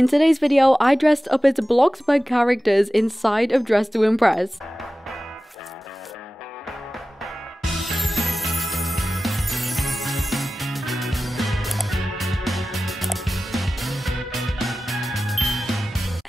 In today's video, I dressed up as Bloxburg characters inside of Dress to Impress.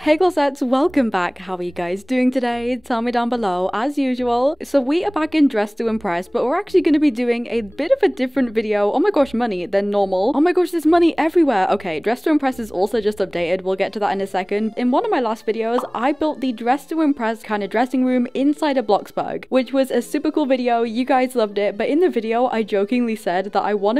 Hey Glossettes, welcome back. How are you guys doing today? Tell me down below, as usual. So we are back in Dress to Impress, but we're actually going to be doing a bit of a different video, oh my gosh, money, than normal. Oh my gosh, there's money everywhere. Okay, Dress to Impress is also just updated. We'll get to that in a second. In one of my last videos, I built the Dress to Impress kind of dressing room inside a Bloxburg, which was a super cool video. You guys loved it, but in the video, I jokingly said that I want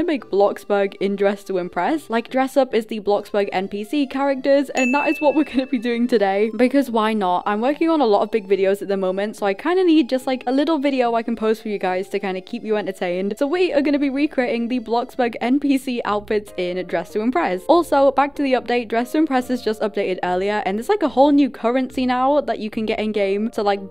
to make Bloxburg in Dress to Impress. Like, dress up as the Bloxburg NPC characters, and that is what we're going to be doing today because why not? I'm working on a lot of big videos at the moment, so I kind of need just like a little video I can post for you guys to kind of keep you entertained. So we are going to be recreating the Bloxburg NPC outfits in Dress to Impress. Also, back to the update, Dress to Impress is just updated earlier, and there's like a whole new currency now that you can get in game to like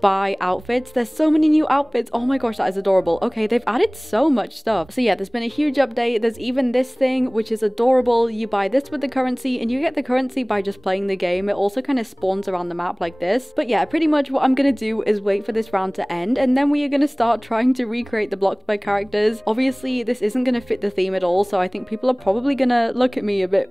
buy outfits. There's so many new outfits. Oh my gosh, that is adorable. Okay, they've added so much stuff. So yeah, there's been a huge update. There's even this thing, which is adorable. You buy this with the currency, and you get the currency by just playing the game. It also kind kind of spawns around the map like this. But yeah, pretty much what I'm going to do is wait for this round to end and then we are going to start trying to recreate the Bloxburg characters. Obviously, this isn't going to fit the theme at all, so I think people are probably going to look at me a bit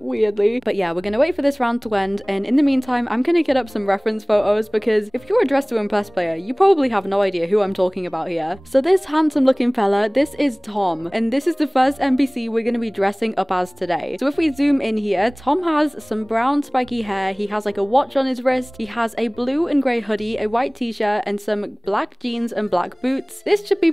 weirdly. But yeah, we're going to wait for this round to end and in the meantime, I'm going to get up some reference photos because if you're a Dress to Impress player, you probably have no idea who I'm talking about here. So this handsome looking fella, this is Tom and this is the first NPC we're going to be dressing up as today. So if we zoom in here, Tom has some brown spiky hair, he has like a watch on his wrist. He has a blue and grey hoodie, a white t-shirt, and some black jeans and black boots. This should be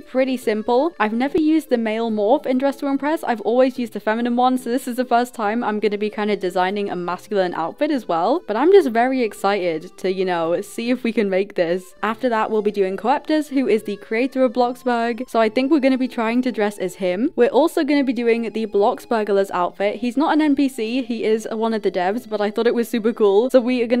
pretty simple. I've never used the male morph in Dress to Impress. I've always used the feminine one, so this is the first time I'm going to be kind of designing a masculine outfit as well. But I'm just very excited to, you know, see if we can make this. After that, we'll be doing Coeptus, who is the creator of Bloxburg. So I think we're going to be trying to dress as him. We're also going to be doing the Bloxburgler's outfit. He's not an NPC, he is one of the devs, but I thought it was super cool. So we are going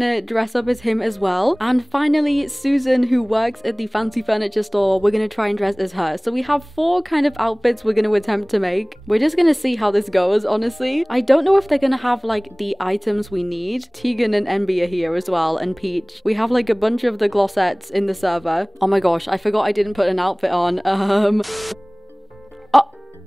to dress up as him as well. And finally, Susan, who works at the fancy furniture store, we're gonna try and dress as her. So we have four kind of outfits we're gonna attempt to make. We're just gonna see how this goes, honestly. I don't know if they're gonna have like the items we need. Tegan and Envy are here as well, and Peach. We have like a bunch of the glossettes in the server. Oh my gosh, I forgot I didn't put an outfit on. Um...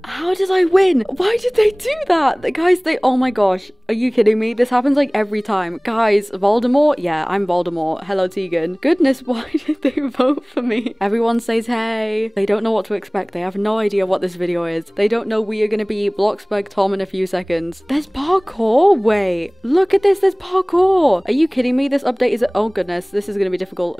How did I win? Why did they do that? The guys, they, oh my gosh. Are you kidding me? This happens like every time. Guys, Voldemort? Yeah, I'm Voldemort. Hello, Tegan. Goodness, why did they vote for me? Everyone says hey. They don't know what to expect. They have no idea what this video is. They don't know we are going to be Bloxburg Tom in a few seconds. There's parkour? Wait, look at this. There's parkour. Are you kidding me? This update is, oh goodness, this is going to be difficult.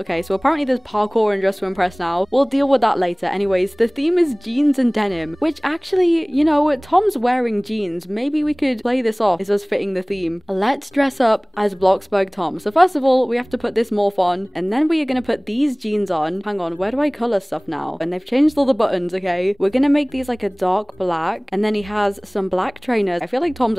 Okay, so apparently there's parkour in Dress to Impress now. We'll deal with that later. Anyways, the theme is jeans and denim, which actually, you know, Tom's wearing jeans. Maybe we could play this off as us fitting the theme. Let's dress up as Bloxburg Tom. So first of all, we have to put this morph on, and then we are to put these jeans on. Hang on, where do I color stuff now? And they've changed all the buttons, okay? We're to make these like a dark black, and then he has some black trainers. I feel like Tom's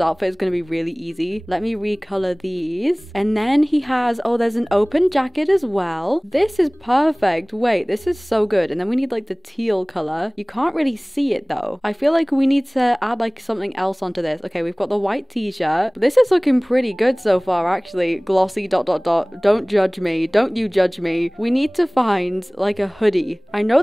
outfit is to be really easy. Let me recolor these. And then he has, oh, there's an open jacket as well. This is perfect. Wait, this is so good. And then we need like the teal color. You can't really see it though. I feel like we need to add like something else onto this. Okay, we've got the white t-shirt. This is looking pretty good so far, actually. Glossie dot dot dot. Don't judge me. Don't you judge me. We need to find like a hoodie. I know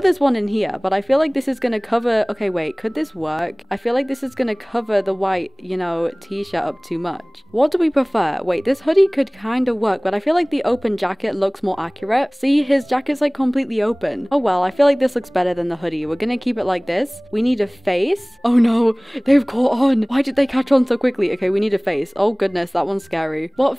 there's one in here, but I feel like this is going to cover... Okay, wait. Could this work? I feel like this is going to cover the white, you know, t-shirt up too much. What do we prefer? Wait, this hoodie could kind of work, but I feel like the open jacket looks more accurate. See, his jacket's like completely open. Oh well, I feel like this looks better than the hoodie. We're going to keep it like this. We need a face. Oh no, they've caught on. Why did they catch on so quickly? Okay, we need a face face. Oh goodness, that one's scary. What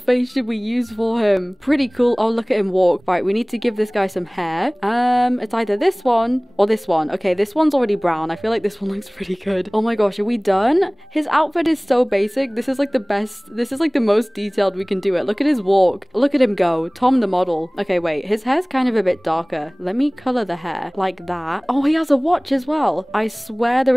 face should we use for him? Pretty cool. Oh, look at him walk. Right, we need to give this guy some hair. Um, it's either this one or this one. Okay, this one's already brown. I feel like this one looks pretty good. Oh my gosh, are we done? His outfit is so basic. This is like the best. This is like the most detailed we can do it. Look at his walk. Look at him go. Tom the model. Okay, wait. His hair's kind of a bit darker. Let me color the hair like that. Oh, he has a watch as well. I swear there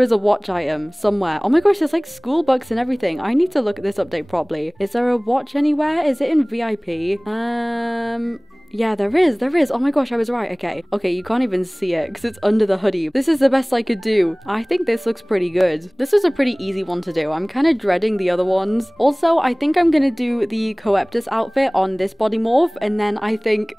is a watch item somewhere. Oh my gosh, there's like school books and everything. I need to look at this update properly. Is there a watch anywhere? Is it in VIP? Um, Yeah, there is, there is. Oh my gosh, I was right. Okay. Okay, you can't even see it because it's under the hoodie. This is the best I could do. I think this looks pretty good. This was a pretty easy one to do. I'm kind of dreading the other ones. Also, I think I'm going to do the Coeptus outfit on this body morph. And then I think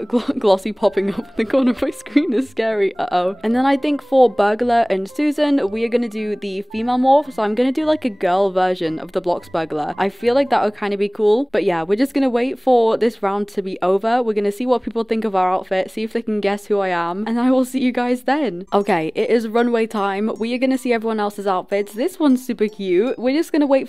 gl Glossie popping up in the corner of my screen is scary. Uh-oh. And then I think for Burglar and Susan, we are going to do the female morph. So I'm going to do like a girl version of the Bloxburglar. I feel like that would kind of be cool. But yeah, we're just going to wait for this round to be over. We're going to see what people think of our outfit, see if they can guess who I am. And I will see you guys then. Okay, it is runway time. We are going to see everyone else's outfits. This one's super cute. We're just going to wait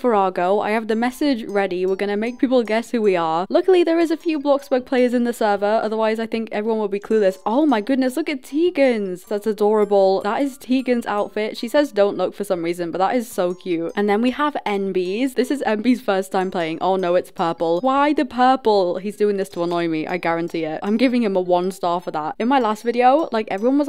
for our go. I have the message ready. We're going to make people guess who we are. Luckily, there is a few Bloxburg players in the server. Otherwise, I think everyone will be clueless. Oh my goodness, look at Tegan's. That's adorable. That is Tegan's outfit. She says don't look for some reason, but that is so cute. And then we have Envy's. This is Envy's first time playing. Oh no, it's purple. Why the purple? He's doing this to annoy me. I guarantee it. I'm giving him a one star for that. In my last video, like everyone was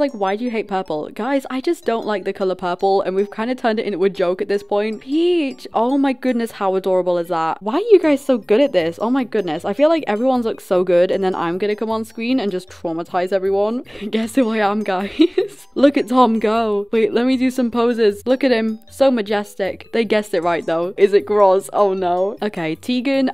like, why do you hate purple? Guys, I just don't like the color purple and we've kind of turned it into a joke at this point. Peach. Oh my goodness, how adorable is that? Why are you guys so good at this? Oh my goodness. I feel like everyone's looks so good and then I'm gonna come on screen and just traumatize everyone. Guess who I am, guys? Look at Tom go. Wait, let me do some poses. Look at him. So majestic. They guessed it right though. Is it Groz? Oh no. Okay, Tegan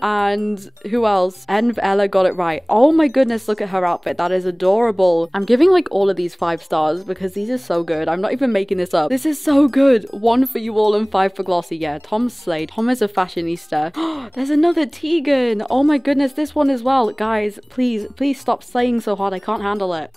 and who else? Env Ella got it right. Oh my goodness, look at her outfit. That is adorable. I'm giving like all of these five stars because these are so good. I'm not even making this up. This is so good. One for you all and five for Glossie. Yeah, Tom Slade. Tom is a fashionista. There's another Tegan. Oh my goodness, this one as well. Guys, please, please stop slaying so hard. I can't handle it.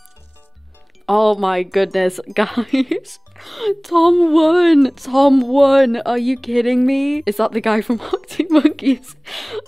Oh my goodness, guys. Tom won! Tom won! Are you kidding me? Is that the guy from Arctic Monkeys?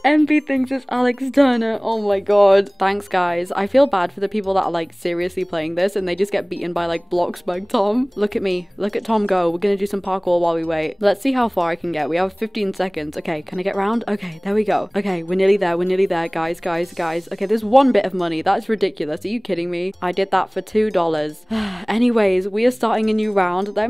MP thinks it's Alex Turner. Oh my god. Thanks, guys. I feel bad for the people that are like seriously playing this and they just get beaten by like Bloxburg Tom. Look at me. Look at Tom go. We're gonna do some parkour while we wait. Let's see how far I can get. We have 15 seconds. Okay, can I get round? Okay, there we go. Okay, we're nearly there. We're nearly there, guys, guys, guys. Okay, there's one bit of money. That's ridiculous. Are you kidding me? I did that for $2. Anyways, we are starting a new round. Let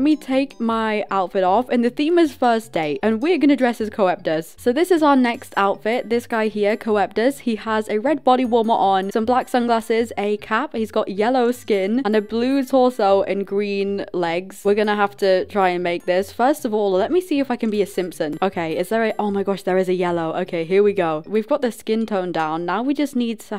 me take my outfit off and the theme is first date and we're gonna dress as Coeptus. So this is our next outfit. This guy here, Coeptus, he has a red body warmer on, some black sunglasses, a cap, he's got yellow skin and a blue torso and green legs. We're gonna have to try and make this. First of all, let me see if I can be a Simpson. Okay, is there a, oh my gosh, there is a yellow. Okay, here we go. We've got the skin tone down. Now we just need to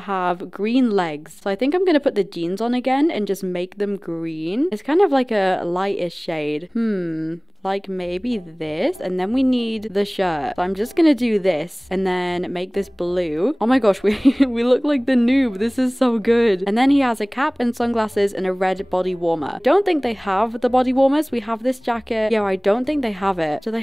have green legs. So I think I'm gonna put the jeans on again and just make them green. It's kind of like a lightish shade. Hmm like maybe this and then we need the shirt. So i'm just gonna do this and then make this blue. Oh my gosh we we look like the noob. This is so good. And then he has a cap and sunglasses and a red body warmer. Don't think they have the body warmers. We have this jacket. Yeah i don't think they have it. Do they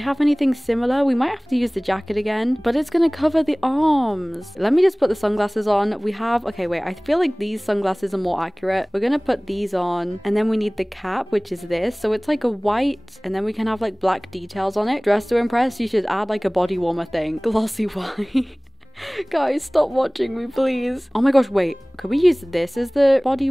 have anything similar? We might have to use the jacket again but it's gonna cover the arms. Let me just put the sunglasses on. We have okay wait i feel like these sunglasses are more accurate. We're gonna put these on and then we need the cap which is this. So it's like a white and then we can have like black details on it. Dress to impress, you should add like a body warmer thing. Glossie white. Guys, stop watching me, please. Oh my gosh, wait. Could we use this as the body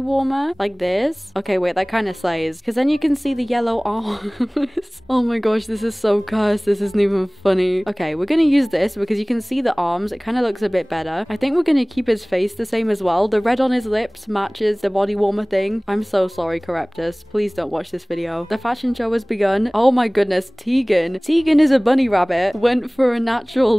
warmer? Like this? Okay, wait, that kind of slays. Because then you can see the yellow arms. oh my gosh, this is so cursed. This isn't even funny. Okay, we're going to use this because you can see the arms. It kind of looks a bit better. I think we're going to keep his face the same as well. The red on his lips matches the body warmer thing. I'm so sorry, Coeptus. Please don't watch this video. The fashion show has begun. Oh my goodness, Tegan. Tegan is a bunny rabbit. Went for a natural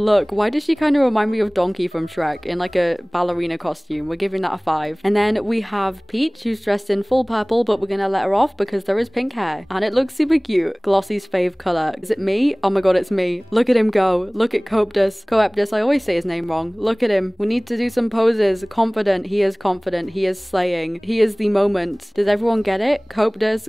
look. Why does she kind of remind me of Donkey from Shrek in like a ballerina costume? We're giving that a five. And then we have Peach, who's dressed in full purple, but we're gonna let her off because there is pink hair. And it looks super cute. Glossie's fave color. Is it me? Oh my god, it's me. Look at him go. Look at Coeptus. Coeptus, I always say his name wrong. Look at him. We need to do some poses. Confident. He is confident. He is slaying. He is the moment. Does everyone get it? Coeptus,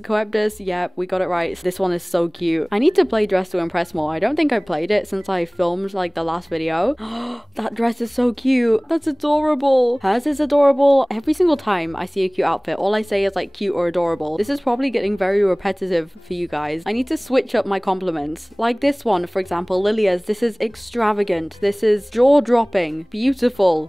Coeptus. Yep, we got it right. This one is so cute. I need to play Dress to Impress more. I don't think I played it since I filmed like the last video. that dress is so cute. That's adorable. Hers is adorable. Every single time I see a cute outfit, all I say is like cute or adorable. This is probably getting very repetitive for you guys. I need to switch up my compliments. Like this one, for example, Lilia's. This is extravagant. This is jaw-dropping. Beautiful.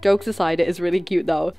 Jokes aside, it is really cute though.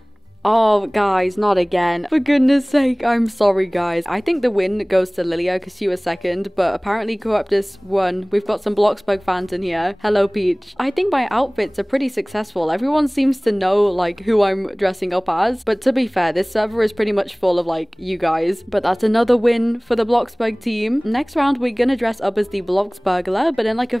Oh, guys, not again. For goodness sake, I'm sorry, guys. I think the win goes to Lilia because she was second, but apparently Corruptus won. We've got some Bloxburg fans in here. Hello, Peach. I think my outfits are pretty successful. Everyone seems to know, like, who I'm dressing up as. But to be fair, this server is pretty much full of, like, you guys. But that's another win for the Bloxburg team. Next round, we're gonna dress up as the Bloxburglar, but in, like, a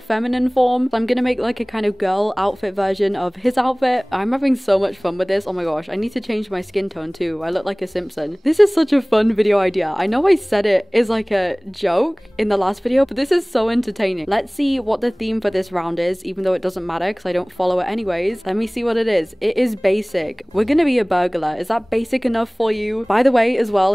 feminine form. So I'm gonna make, like, a kind of girl outfit version of his outfit. I'm having so much fun with this. Oh my gosh, I need to change my skin tone too. I look like a Simpson. This is such a fun video idea. I know I said it is like a joke in the last video, but this is so entertaining. Let's see what the theme for this round is, even though it doesn't matter because I don't follow it anyways. Let me see what it is. It is basic. We're gonna be a burglar. Is that basic enough for you? By the way, as well,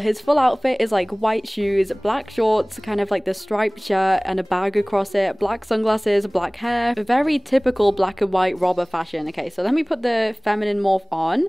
his full outfit is like white shoes, black shorts, kind of like the striped shirt and a bag across it, black sunglasses, black hair. Very typical black and white robber fashion. Okay, so let me put the feminine morph on,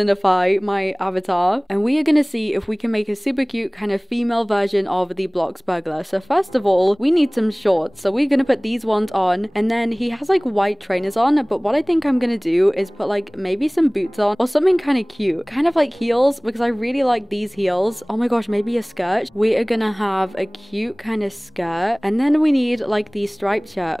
my avatar, and we are gonna see if we can make a super cute kind of female version of the blocks Bloxburglar. So first of all, we need some shorts. So we're gonna put these ones on, and then he has like white trainers on, but what I think I'm gonna do is put like maybe some boots on or something kind of cute, kind of like heels, because I really like these heels. Oh my gosh, maybe a skirt. We are gonna have a cute kind of skirt, and then we need like the striped shirt.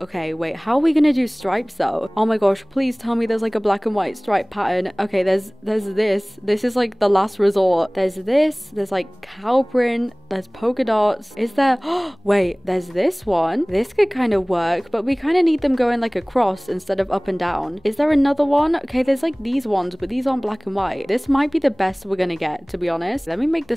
Okay, wait, how are we gonna do stripes though? Oh my gosh, please tell me there's like a black and white stripe pattern. Okay, there's there's this. This is like the last resort. There's this. There's like cow print. There's polka dots. Is there? wait, there's this one. This could kind of work, but we kind of need them going like across instead of up and down. Is there another one? Okay, there's like these ones, but these aren't black and white. This might be the best we're gonna get, to be honest. Let me make the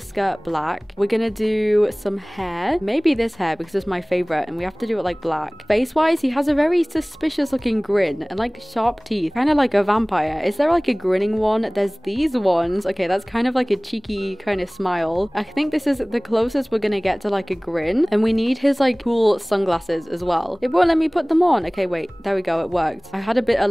skirt black. We're gonna do some hair. Maybe this hair because it's my favorite and we have to do it like black. Face-wise, he has a very suspicious looking grin and like sharp teeth. Kind of like a vampire. Is there like a grinning one? There's these ones. Okay, that's kind of like a cheeky kind of smile. I think this is the we're gonna get to like a grin. And we need his like cool sunglasses as well. It won't let me put them on. Okay, wait. There we go. It worked. I had a bit of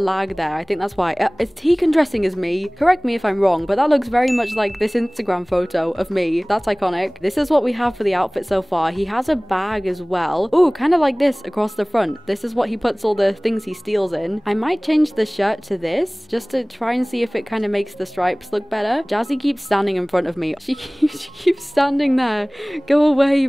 lag there. I think that's why. Uh, it's Tegan dressing as me. Correct me if I'm wrong, but that looks very much like this Instagram photo of me. That's iconic. This is what we have for the outfit so far. He has a bag as well. Oh, kind of like this across the front. This is what he puts all the things he steals in. I might change the shirt to this just to try and see if it kind of makes the stripes look better. Jazzy keeps standing in front of me. She keeps, she keeps standing there. Go away,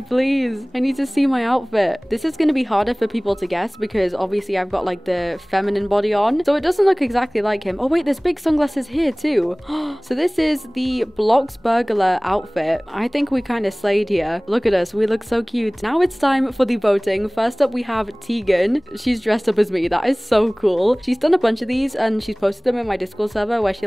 please. I need to see my outfit. This is going to be harder for people to guess because obviously I've got like the feminine body on. So it doesn't look exactly like him. Oh wait, there's big sunglasses here too. so this is the Blocks Bloxburglar outfit. I think we kind of slayed here. Look at us. We look so cute. Now it's time for the voting. First up, we have Tegan. She's dressed up as me. That is so cool. She's done a bunch of these and she's posted them in my Discord server where she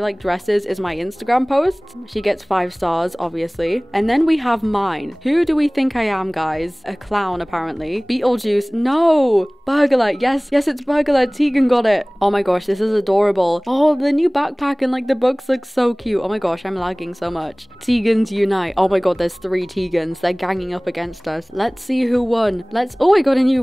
like dresses is my Instagram posts. She gets five stars, obviously. And then we have mine. Who do we think I am, guys? A clown, apparently. Beetlejuice. No! Burglar. Yes, yes, it's Burglar. Tegan got it. Oh my gosh, this is adorable. Oh, the new backpack and like the books look so cute. Oh my gosh, I'm lagging so much. Tegans unite. Oh my god, there's three Tegans. They're ganging up against us. Let's see who won. Let's. Oh, I got a new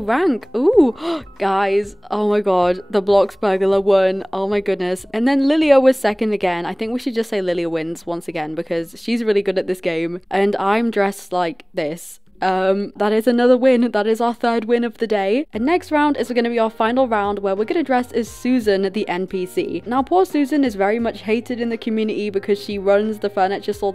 rank. Ooh, guys. Oh my god, the Bloxburglar won. Oh my goodness. And then Lilia was second again. I think we should just say Lilia wins once again because she's really good at this game. And I'm dressed like this. Um, that is another win. That is our third win of the day. And next round is going to be our final round where we're going to dress as Susan, the NPC. Now, poor Susan is very much hated in the community because she runs the furniture store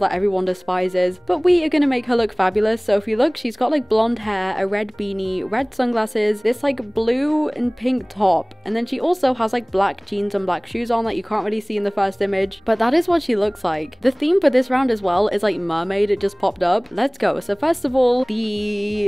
that everyone despises. But we are going to make her look fabulous. So if you look, she's got like blonde hair, a red beanie, red sunglasses, this like blue and pink top. And then she also has like black jeans and black shoes on that you can't really see in the first image. But that is what she looks like. The theme for this round as well is like mermaid. It just popped up. Let's go. So first of all, the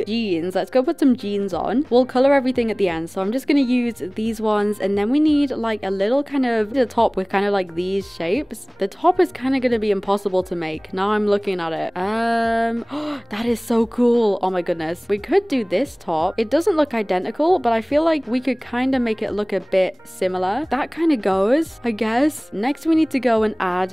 jeans. Let's go put some jeans on. We'll color everything at the end. So I'm just going to use these ones. And then we need like a little kind of the top with kind of like these shapes. The top is kind of going to be impossible to make. Now I'm looking at it. Um, that is so cool. Oh my goodness. We could do this top. It doesn't look identical, but I feel like we could kind of make it look a bit similar. That kind of goes, I guess. Next, we need to go and add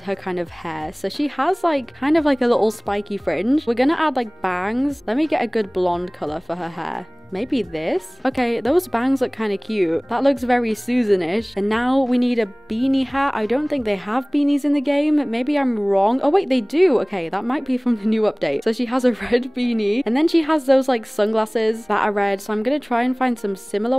her kind of hair. So she has like kind of like a little spiky fringe. We're going to add like bangs. Let me get a good blonde color for her hair. Maybe this? Okay, those bangs look kind of cute. That looks very Susan-ish. And now we need a beanie hat. I don't think they have beanies in the game. Maybe I'm wrong. Oh wait, they do. Okay, that might be from the new update. So she has a red beanie and then she has those like sunglasses that are red. So I'm gonna try and find some similar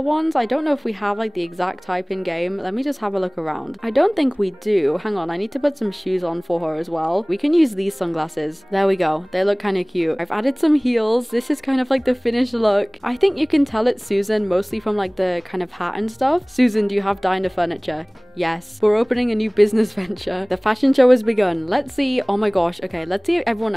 ones. I don't know if we have like the exact type in game. Let me just have a look around. I don't think we do. Hang on, I need to put some shoes on for her as well. We can use these sunglasses. There we go. They look kind of cute. I've added some heels. This is kind of like the finished look. I think you can tell it's Susan mostly from like the kind of hat and stuff. Susan, do you have diner furniture? Yes. We're opening a new business venture. The fashion show has begun. Let's see. Oh my gosh. Okay, let's see everyone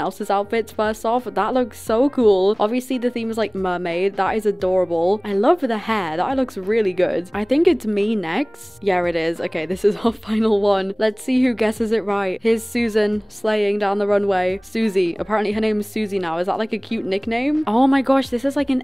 else's outfits first off. That looks so cool. Obviously, the theme is like mermaid. That is adorable. I love the hair. That looks really good. I think it's me next. Yeah, it is. Okay, this is our final one. Let's see who guesses it right. Here's Susan slaying down the runway. Susie. Apparently her name is Susie now. Is that like a cute nickname? Oh my gosh, this is like an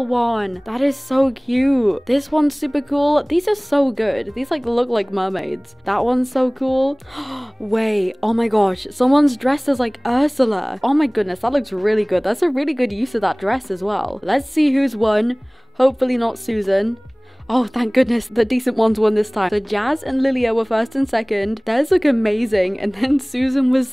One. That is so cute. This one's super cool. These are so good. These like look like mermaids. That one's so cool. Wait, oh my gosh. Someone's dressed as like Ursula. Oh my goodness, that looks really good. That's a really good use of that dress as well. Let's see who's won. Hopefully not Susan. Oh, thank goodness the decent ones won this time. So Jazz and Lilia were first and second. Theirs look amazing. And then Susan was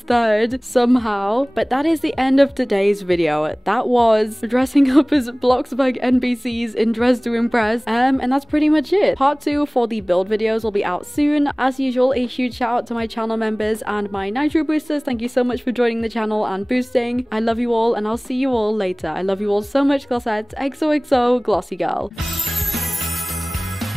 third somehow. But that is the end of today's video. That was dressing up as Bloxburg NPCs in Dress to Impress. Um, and that's pretty much it. Part two for the build videos will be out soon. As usual, a huge shout out to my channel members and my Nitro boosters. Thank you so much for joining the channel and boosting. I love you all and I'll see you all later. I love you all so much, Glossettes. XOXO, Glossie Girl.